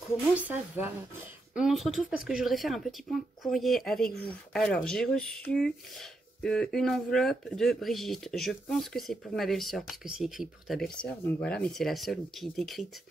comment ça va? On se retrouve parce que je voudrais faire un petit point courrier avec vous. Alors, j'ai reçu euh, une enveloppe de Brigitte. Je pense que c'est pour ma belle-sœur, puisque c'est écrit pour ta belle-sœur. Donc voilà, mais c'est la seule qui est écrite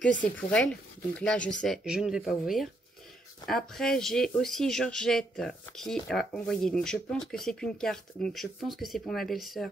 que c'est pour elle. Donc là, je sais, je ne vais pas ouvrir. Après, j'ai aussi Georgette qui a envoyé. Donc, je pense que c'est qu'une carte. Donc, je pense que c'est pour ma belle-sœur.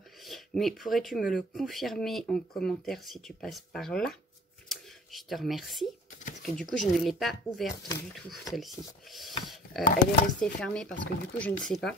Mais pourrais-tu me le confirmer en commentaire si tu passes par là? Je te remercie. Parce que du coup, je ne l'ai pas ouverte du tout, celle-ci. Euh, elle est restée fermée parce que du coup, je ne sais pas.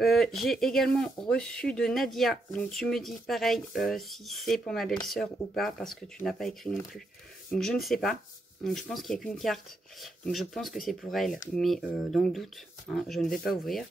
Euh, j'ai également reçu de Nadia. Donc, tu me dis pareil euh, si c'est pour ma belle-sœur ou pas parce que tu n'as pas écrit non plus. Donc, je ne sais pas. Donc je pense qu'il n'y a qu'une carte. Donc je pense que c'est pour elle. Mais euh, dans le doute, hein, je ne vais pas ouvrir.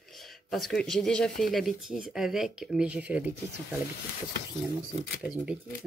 Parce que j'ai déjà fait la bêtise avec... Mais j'ai fait la bêtise sans faire la bêtise. Parce que finalement, ce n'était pas une bêtise.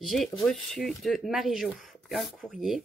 J'ai reçu de Marie-Jo un courrier.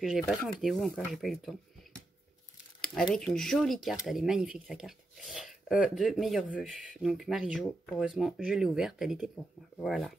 Que je n'avais pas fait en vidéo encore. J'ai pas eu le temps. Avec une jolie carte. Elle est magnifique sa carte. Euh, de meilleurs vœux. Donc Marie-Jo, heureusement, je l'ai ouverte. Elle était pour moi. Voilà.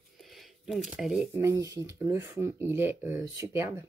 Donc elle est magnifique. Le fond, il est euh, superbe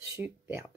superbe.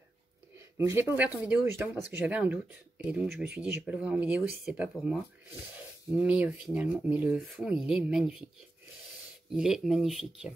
Donc je ne l'ai pas ouverte en vidéo justement parce que j'avais un doute. Et donc je me suis dit, je vais pas l'ouvrir en vidéo si c'est pas pour moi. Mais euh, finalement, mais le fond, il est magnifique. Il est magnifique.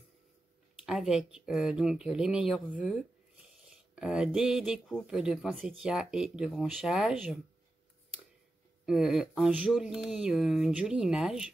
Avec euh, donc les meilleurs vœux, euh, des découpes de poinsettia et de branchage. un joli, une jolie image.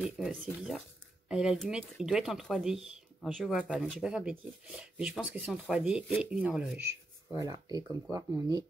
Et c'est bizarre. Elle a dû mettre, il doit être en 3D. Alors, je vois pas, donc je vais pas faire de bêtises. Mais je pense que c'est en 3D et une horloge. Voilà. Et comme quoi, on est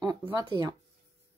en 21.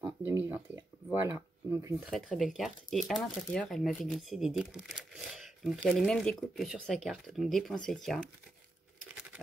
En 2021. Voilà. Donc, une très très belle carte. Et à l'intérieur, elle m'avait glissé des découpes. Donc, il y a les mêmes découpes que sur sa carte. Donc, des poinsettias.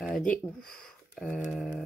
Euh, des houes. Euh,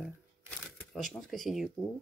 je pense que c'est du hou.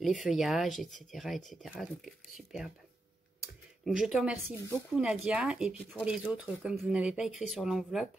Les feuillages, etc. etc. Donc, superbe. Donc, je te remercie beaucoup, Nadia. Et puis, pour les autres, comme vous n'avez pas écrit sur l'enveloppe,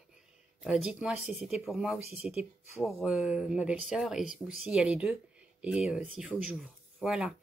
euh, dites-moi si c'était pour moi ou si c'était pour euh, ma belle-sœur ou s'il y a les deux et euh, s'il faut que j'ouvre. Voilà.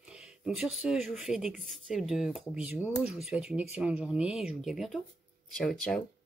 Donc, sur ce, je vous fais de gros bisous. Je vous souhaite une excellente journée et je vous dis à bientôt. Ciao, ciao.